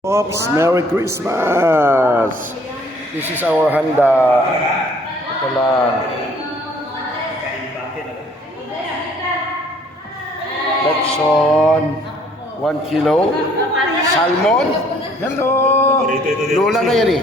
Oops, Merry Christmas! This is our handa. Ito lang. Lechon. One kilo. Salmon. Hello! Lola na yan eh.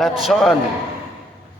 Lechon.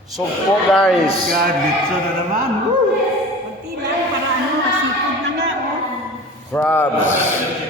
Sugpo guys. God, dito na naman. Kunti lang para ano. Oh. Crabs.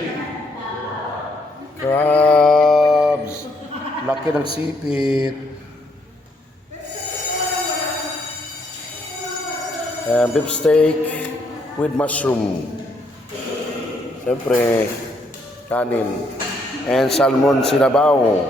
Crabs. Laki ng sipit. And beef steak with mushroom. Siyempre, kanin. And salmon sinabaw.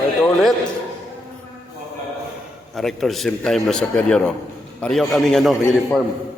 Ito ulit. Director same time na sa Perioro. Pareho kaming ano, uniform.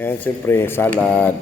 And siyempre, salad.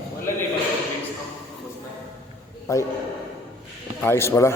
Ay, ayos pala.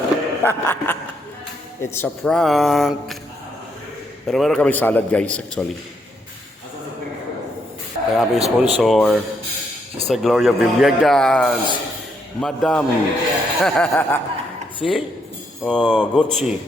It's a prank. Pero meron kami salad guys, actually. Kaya kami sponsor. Sister Gloria Villegas. Madam. See? Oh, Gucci.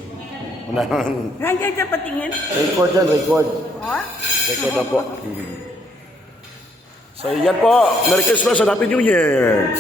Nandiyan siya patingin. record yan, record. Oh? Record na po. Saya ingat po, Merry Christmas and Happy New Year.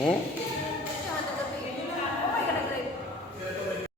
Hmm?